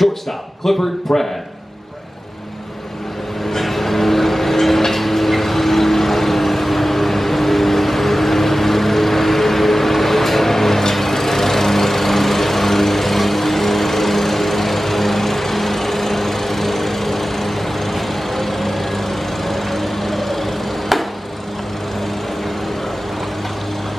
Shortstop, Clifford Pratt.